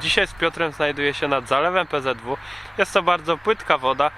Dzisiaj z Piotrem znajduję się nad zalewem PZW. Jest to bardzo płytka woda,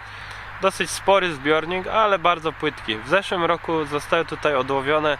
dosyć spory zbiornik, ale bardzo płytki. W zeszłym roku zostały tutaj odłowione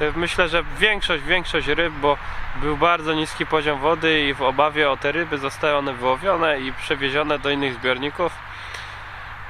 y, myślę, że większość, większość ryb, bo był bardzo niski poziom wody i w obawie o te ryby zostały one wyłowione i przewiezione do innych zbiorników.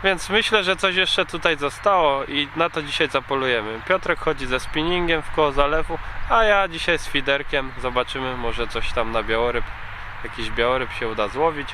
Więc myślę, że coś jeszcze tutaj zostało i na to dzisiaj zapolujemy. Piotrek chodzi ze spinningiem w koło zalewu, a ja dzisiaj z fiderkiem. Zobaczymy, może coś tam na białoryb, jakiś białoryb się uda złowić.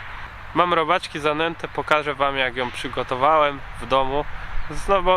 Mam robaczki zanęte, pokażę Wam jak ją przygotowałem w domu znowu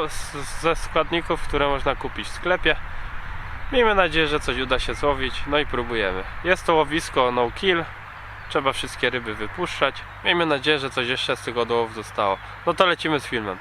ze składników, które można kupić w sklepie. Miejmy nadzieję, że coś uda się złowić, no i próbujemy. Jest to łowisko no kill, trzeba wszystkie ryby wypuszczać. Miejmy nadzieję, że coś jeszcze z tych odłowów zostało. No to lecimy z filmem.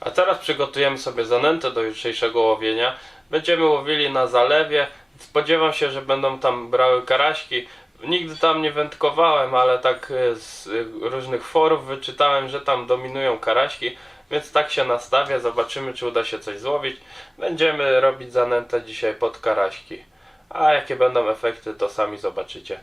A teraz przygotujemy sobie zanętę do jutrzejszego łowienia. Będziemy łowili na zalewie. Spodziewam się, że będą tam brały karaśki. Nigdy tam nie wędkowałem, ale tak e, z e, różnych forów wyczytałem, że tam dominują karaśki. Więc tak się nastawię, zobaczymy czy uda się coś złowić. Będziemy robić zanętę dzisiaj pod karaśki. A jakie będą efekty to sami zobaczycie.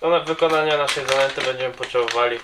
Do na wykonania naszej zanęty będziemy potrzebowali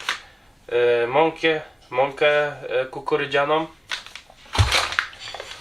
e, mąkę, mąkę e, kukurydzianą,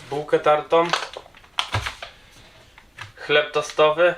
bułkę tartą, chleb tostowy,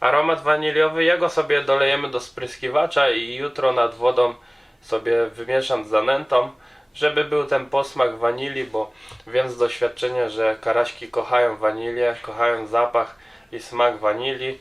aromat waniliowy. Ja go sobie dolejemy do spryskiwacza i jutro nad wodą sobie wymieszam z zanętą, żeby był ten posmak wanilii, bo wiem z doświadczenia, że karaśki kochają wanilię, kochają zapach i smak wanilii.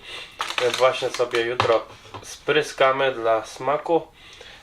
Więc właśnie sobie jutro spryskamy dla smaku.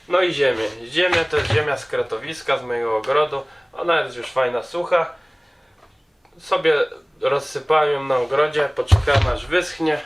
No i ziemię. Ziemia to jest ziemia z kretowiska, z mojego ogrodu. Ona jest już fajna, sucha. Sobie rozsypałem ją na ogrodzie, poczekałem aż wyschnie.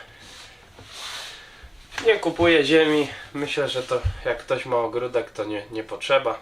Nie kupuję ziemi. Myślę, że to jak ktoś ma ogródek, to nie, nie potrzeba.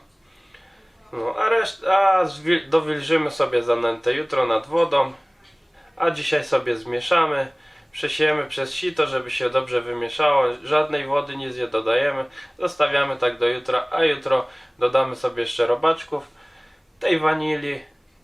No, a resztę, a dowilżymy sobie zanętę jutro nad wodą. A dzisiaj sobie zmieszamy. Przesiejemy przez sito, żeby się dobrze wymieszało. Żadnej wody nic nie dodajemy. Zostawiamy tak do jutra, a jutro dodamy sobie jeszcze robaczków, tej wanilii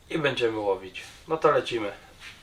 i będziemy łowić. No to lecimy.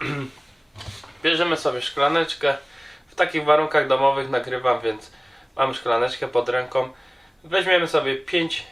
Bierzemy sobie szklaneczkę. Takich warunkach domowych nagrywam, więc mam szklaneczkę pod ręką. Weźmiemy sobie 5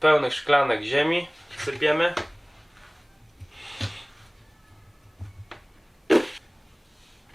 pełnych szklanek ziemi. Sypiemy.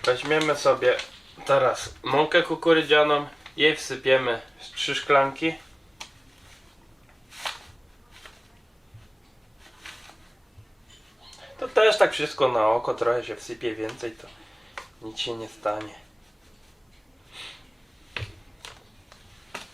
Weźmiemy sobie teraz mąkę kukurydzianą, jej wsypiemy z trzy szklanki. To też tak wszystko na oko, trochę się wsypie więcej, to nic się nie stanie.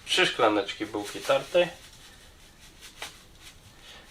Trzy szklaneczki bułki tartej.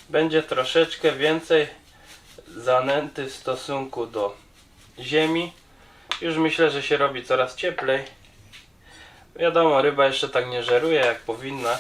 Będzie troszeczkę więcej zanęty w stosunku do ziemi. Już myślę, że się robi coraz cieplej. Wiadomo, ryba jeszcze tak nie żeruje jak powinna,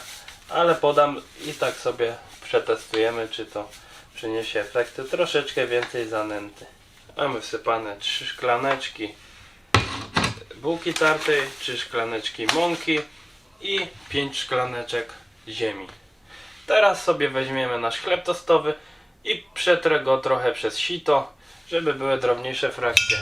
ale podam i tak sobie przetestujemy, czy to przyniesie efekty. Troszeczkę więcej zanęty. Mamy wsypane trzy szklaneczki bułki tartej, trzy szklaneczki mąki i pięć szklaneczek ziemi. Teraz sobie weźmiemy nasz chleb tostowy i przetrę go trochę przez sito, żeby były drobniejsze frakcje.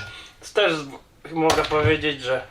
Też mogę powiedzieć, że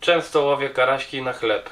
często łowię karaśki na chleb.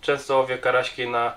Często łowię karaśki na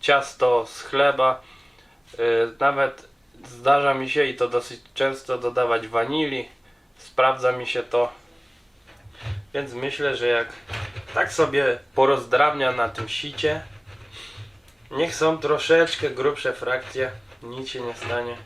ciasto z chleba. Yy, nawet zdarza mi się i to dosyć często dodawać wanilii. Sprawdza mi się to. Więc myślę, że jak tak sobie porozdrabnia na tym sicie, niech są troszeczkę grubsze frakcje, nic się nie stanie.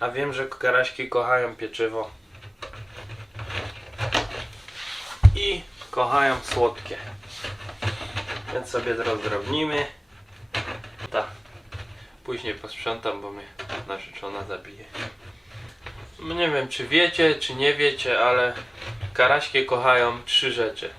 A wiem, że karaśki kochają pieczywo i kochają słodkie. Więc sobie rozdrobnimy. Tak. Później posprzątam, bo mnie narzeczona zabije. Nie wiem, czy wiecie, czy nie wiecie, ale karaśki kochają trzy rzeczy.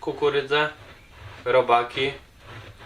Kukurydzę, robaki,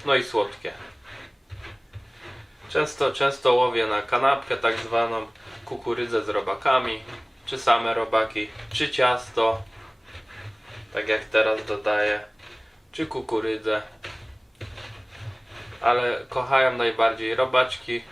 no i słodkie. Często, często łowię na kanapkę tak zwaną kukurydzę z robakami, czy same robaki, czy ciasto, tak jak teraz dodaję, czy kukurydzę. Ale kochają najbardziej robaczki,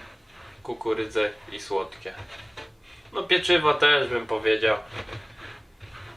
kukurydzę i słodkie. No pieczywo też bym powiedział.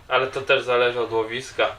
Ale to też zależy od łowiska.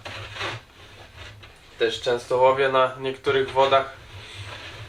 Też często łowię na niektórych wodach.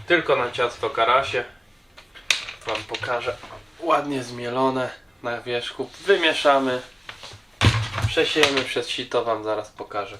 Tylko na ciasto karasie. Wam pokażę. Ładnie zmielone na wierzchu. Wymieszamy. Przesiejemy przez sito, wam zaraz pokażę.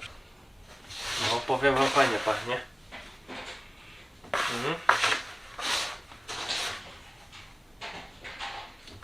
No powiem wam fajnie pachnie. Mhm.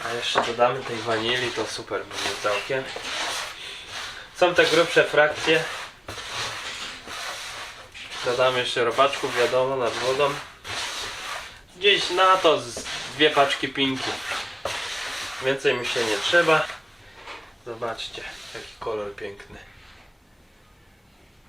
A jeszcze dodamy tej wanilii, to super będzie całkiem. Są te grubsze frakcje. Dodamy jeszcze robaczków, wiadomo, nad wodą. Gdzieś na to dwie paczki pinki. Więcej mi się nie trzeba. Zobaczcie, jaki kolor piękny.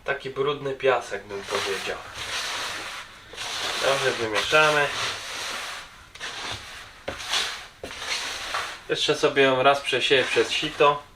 Taki brudny piasek bym powiedział. Dobrze wymieszamy. Jeszcze sobie ją raz przesieję przez sito.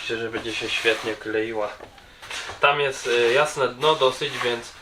Myślę, że będzie się świetnie kleiła. Tam jest y, jasne dno dosyć, więc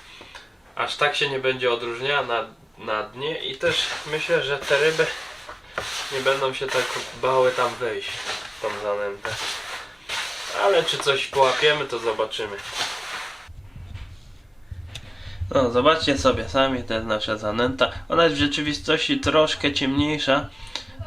aż tak się nie będzie odróżniała na, na dnie i też myślę, że te ryby nie będą się tak bały tam wejść tą zanętę. Ale czy coś połapiemy, to zobaczymy. No, zobaczcie sobie sami, to jest nasza zanęta. Ona jest w rzeczywistości troszkę ciemniejsza,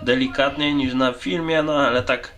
delikatniej niż na filmie, no ale tak,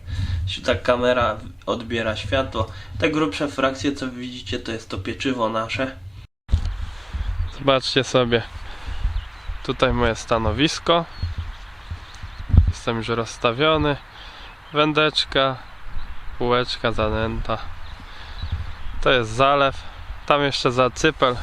tak kamera odbiera światło. Te grubsze frakcje, co widzicie, to jest to pieczywo nasze. Zobaczcie sobie, tutaj moje stanowisko. Jestem już rozstawiony. Wędeczka, półeczka, zanęta. To jest zalew. Tam jeszcze za cypel.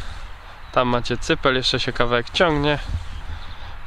Tam macie cypel, jeszcze się kawałek ciągnie.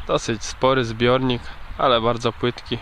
Dosyć spory zbiornik, ale bardzo płytki.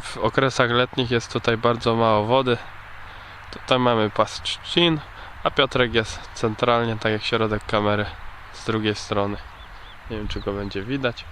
W- okresach letnich jest tutaj bardzo mało wody. Tutaj mamy pas trzcin, a Piotrek jest centralnie, tak jak środek kamery, z drugiej strony. Nie wiem, czy go będzie widać.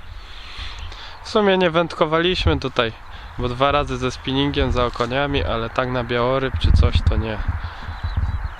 W sumie nie wędkowaliśmy tutaj, bo dwa razy ze spinningiem za okoniami, ale tak na białoryb czy coś to nie.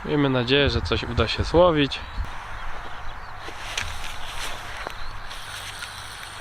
Miejmy nadzieję, że coś uda się złowić.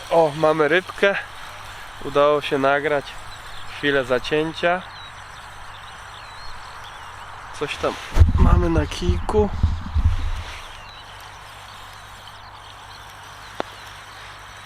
O, mamy rybkę. Udało się nagrać chwilę zacięcia. Coś tam mamy na kijku.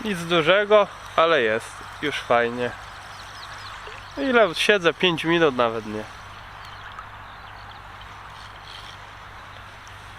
Nic dużego, ale jest. Już fajnie. Ile siedzę? 5 minut nawet nie.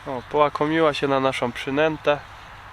O, połakomiła się na naszą przynętę.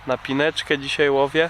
Na pineczkę dzisiaj łowię.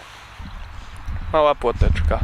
Mała płoteczka.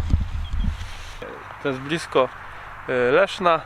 To jest blisko Leszna.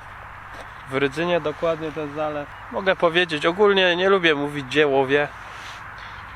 W Rydzynie dokładnie ten zalew. Mogę powiedzieć, ogólnie nie lubię mówić gdzie łowię.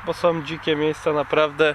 Bo są dzikie miejsca naprawdę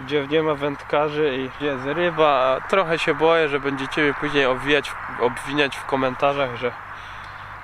gdzie nie ma wędkarzy i gdzie jest ryba. Trochę się boję, że będziecie mnie później obwijać, obwiniać w komentarzach, że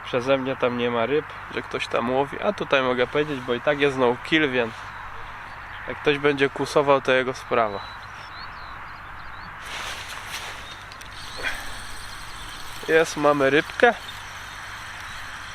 przeze mnie tam nie ma ryb, że ktoś tam łowi. A tutaj mogę powiedzieć, bo i tak jest no kill, więc jak ktoś będzie kusował, to jego sprawa. Jest, mamy rybkę.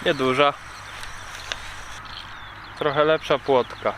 Nieduża. Trochę lepsza płotka.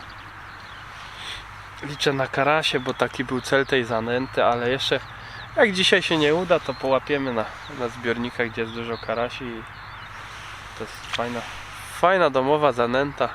Liczę na karasie, bo taki był cel tej zanęty, ale jeszcze jak dzisiaj się nie uda, to połapiemy na, na zbiornikach, gdzie jest dużo karasi i to jest fajna, fajna domowa zanęta,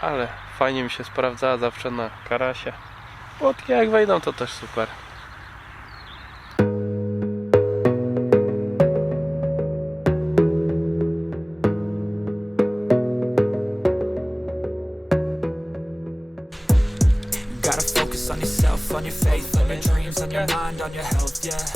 ale fajnie mi się sprawdzała zawsze na karasie. Płotki jak wejdą, to też super. Gotta focus on yourself, on your faith, on your dreams, on your mind, on your health, yeah.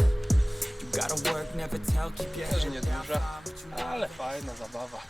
You gotta work, never tell, keep your Też head down, nieduża, know ale fajna zabawa.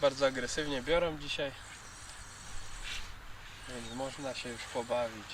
Bardzo agresywnie biorą dzisiaj, więc można się już pobawić.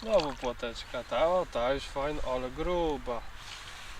Znowu płoteczka, ta, o ta już fajna, ale gruba,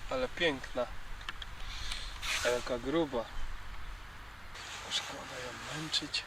ale piękna. A jaka gruba. Szkoda ją męczyć.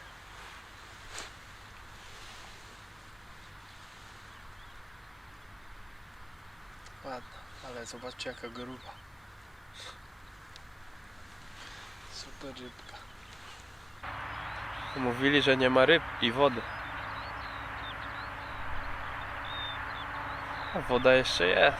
Ładna, ale zobaczcie jaka gruba. Super rybka. Mówili, że nie ma ryb i wody. A woda jeszcze jest.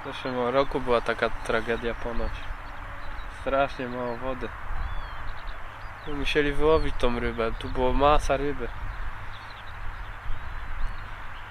W zeszłym roku była taka tragedia ponoć. Strasznie mało wody. Musieli wyłowić tą rybę. Tu było masa ryby.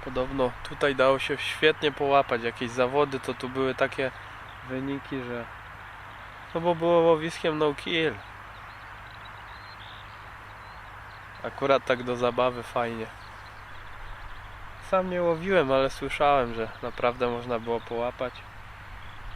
Podobno tutaj dało się świetnie połapać. Jakieś zawody to tu były takie wyniki, że no bo było łowiskiem no kill. Akurat tak do zabawy fajnie. Sam nie łowiłem, ale słyszałem, że naprawdę można było połapać.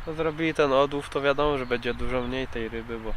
No zrobili ten odłów, to wiadomo, że będzie dużo mniej tej ryby, bo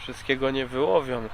wszystkiego nie wyłowią.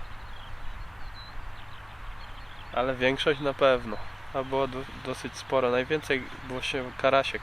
Ale większość na pewno. A było do, dosyć sporo. Najwięcej było się karasiek.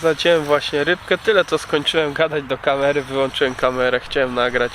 Zaciąłem właśnie rybkę, tyle to skończyłem gadać do kamery, wyłączyłem kamerę, chciałem nagrać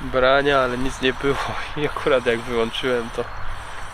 brania, ale nic nie było i akurat jak wyłączyłem to,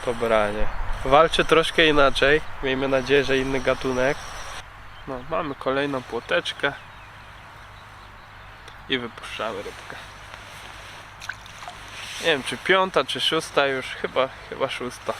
to branie. Walczy troszkę inaczej, miejmy nadzieję, że inny gatunek. No, mamy kolejną płoteczkę i wypuszczamy rybkę. Nie wiem czy piąta, czy szósta już, chyba, chyba szósta.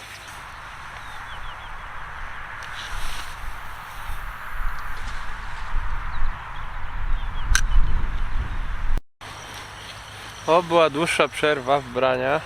O, była dłuższa przerwa w brania.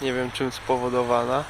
Nie wiem czym spowodowana.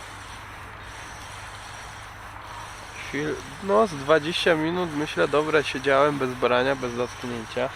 No, z 20 minut myślę dobre siedziałem bez brania, bez dotknięcia.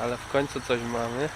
Ale w końcu coś mamy.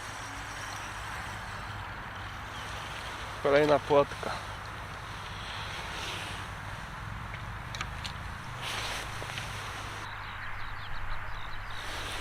Kolejna płotka.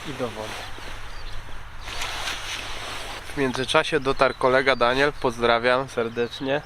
i do wody. W międzyczasie dotarł kolega Daniel, pozdrawiam serdecznie.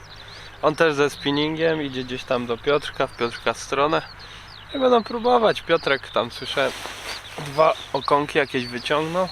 On też ze spinningiem idzie gdzieś tam do Piotrka, w Piotrka stronę. I będą próbować. Piotrek tam słyszę dwa okonki jakieś wyciągnął.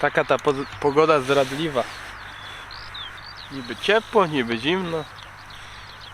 Taka ta po- pogoda zdradliwa. Niby ciepło, niby zimno.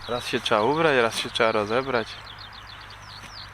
Raz się trzeba ubrać, raz się trzeba rozebrać.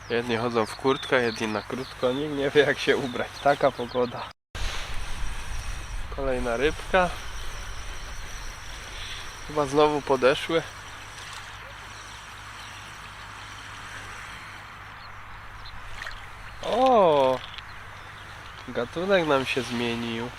Jedni chodzą w kurtkach, jedni na krótko. Nikt nie wie jak się ubrać. Taka pogoda. Kolejna rybka. Chyba znowu podeszły. O! Gatunek nam się zmienił.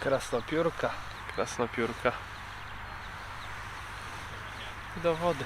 Krasnopiórka. Krasnopiórka. Do wody.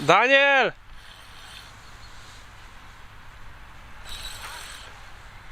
Daniel!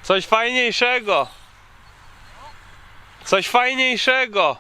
Coś fajniejszego. Coś fajniejszego.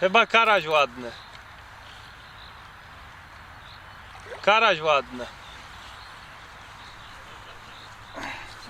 Chyba karaś ładny. Karaś ładny.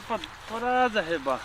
Po- Poradzę chyba.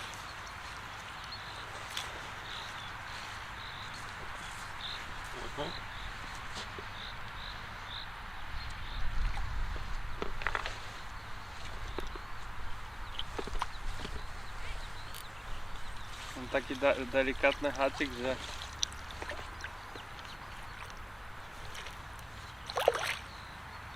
Mam taki de- delikatny haczyk, że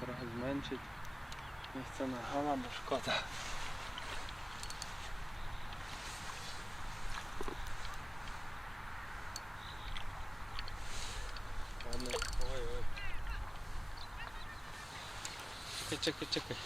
trochę zmęczyć. Nie chcę na hama, bo szkoda. Ładne. Czekaj, czekaj, czekaj.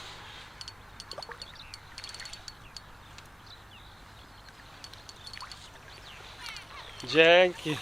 Dzięki.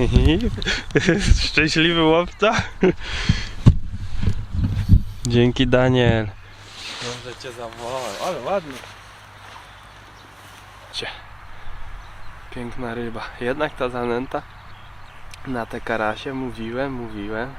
Szczęśliwy łowca. Dzięki Daniel. Może cię zawołałem, ale ładny. Cie. Piękna ryba. Jednak ta zanęta na te karasie mówiłem, mówiłem.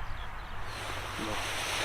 No,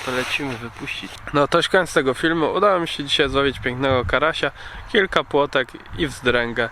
to lecimy wypuścić. No to już koniec tego filmu. Udało mi się dzisiaj złowić pięknego karasia, kilka płotek i wzdręgę.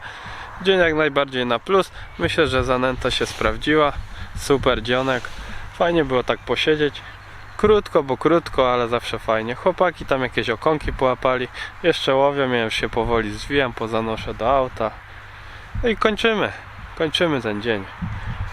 Dzień jak najbardziej na plus. Myślę, że zanęta się sprawdziła. Super dzionek. Fajnie było tak posiedzieć. Krótko, bo krótko, ale zawsze fajnie. Chłopaki tam jakieś okonki połapali. Jeszcze łowią, ja już się powoli zwijam, pozanoszę do auta. No i kończymy. Kończymy ten dzień.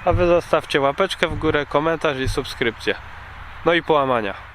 A wy zostawcie łapeczkę w górę, komentarz i subskrypcję. No i połamania.